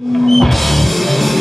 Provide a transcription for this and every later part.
Música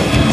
Thank you.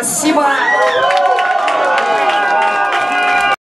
Спасибо.